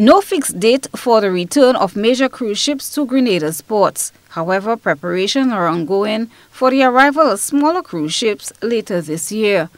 No fixed date for the return of major cruise ships to Grenada's ports. However, preparations are ongoing for the arrival of smaller cruise ships later this year.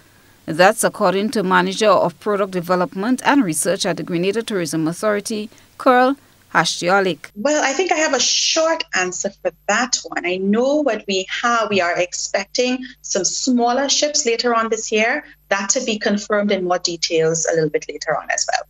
That's according to Manager of Product Development and Research at the Grenada Tourism Authority, Kirl Hoschtialek. Well, I think I have a short answer for that one. I know what we have. We are expecting some smaller ships later on this year. That to be confirmed in more details a little bit later on as well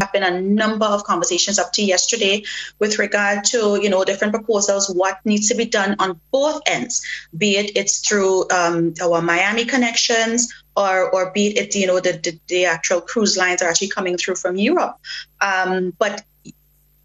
have been a number of conversations up to yesterday with regard to you know different proposals what needs to be done on both ends be it it's through um, our miami connections or or be it you know the, the, the actual cruise lines are actually coming through from europe. Um, but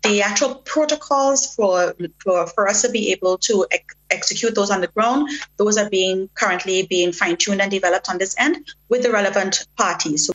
the actual protocols for, for for us to be able to ex- execute those on the ground those are being currently being fine-tuned and developed on this end with the relevant parties. So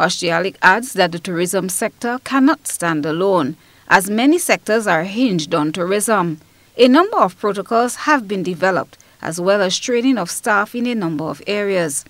Hoschtialek adds that the tourism sector cannot stand alone, as many sectors are hinged on tourism. A number of protocols have been developed, as well as training of staff in a number of areas.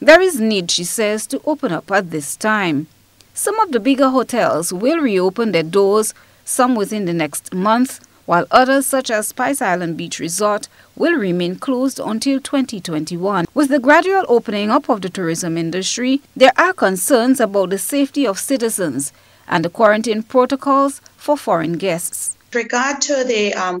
There is need, she says, to open up at this time. Some of the bigger hotels will reopen their doors, some within the next month, while others such as Spice Island Beach Resort will remain closed until 2021. With the gradual opening up of the tourism industry, there are concerns about the safety of citizens and the quarantine protocols for foreign guests. With regard to the um,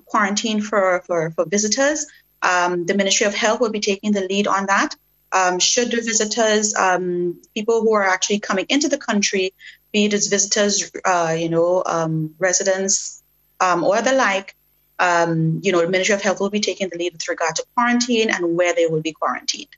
quarantine for, for, for visitors, um, the Ministry of Health will be taking the lead on that. Um, should the visitors, um, people who are actually coming into the country, be it as visitors, uh, you know, um, residents, um, or the like, um, you know, the Ministry of Health will be taking the lead with regard to quarantine and where they will be quarantined.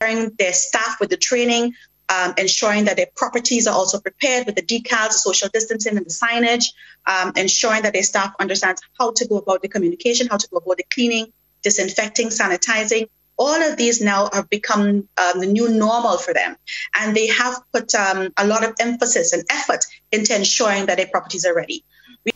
Their staff with the training, um, ensuring that their properties are also prepared with the decals, the social distancing, and the signage, um, ensuring that their staff understands how to go about the communication, how to go about the cleaning, disinfecting, sanitizing. All of these now have become um, the new normal for them. And they have put um, a lot of emphasis and effort into ensuring that their properties are ready.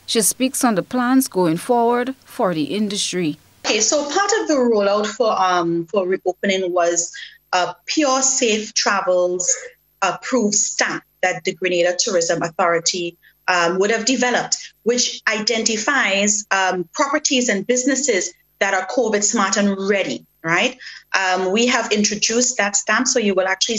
She speaks on the plans going forward for the industry. Okay, so part of the rollout for um for reopening was a pure safe travels approved stamp that the Grenada Tourism Authority um, would have developed, which identifies um, properties and businesses that are COVID smart and ready, right? Um, we have introduced that stamp, so you will actually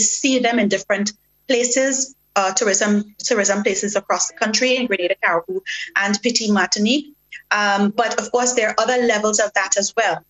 see them in different places uh, tourism tourism places across the country in Grenada, Carriacou, and Petit Martinique. Um, but of course, there are other levels of that as well.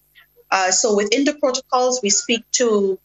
Uh, so within the protocols, we speak to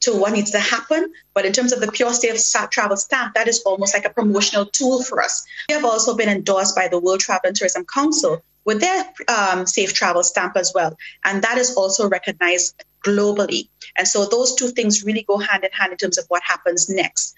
to what needs to happen. But in terms of the pure safe travel stamp, that is almost like a promotional tool for us. We have also been endorsed by the World Travel and Tourism Council with their um, safe travel stamp as well. And that is also recognized globally. And so those two things really go hand in hand in terms of what happens next.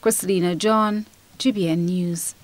Christina John, GBN News.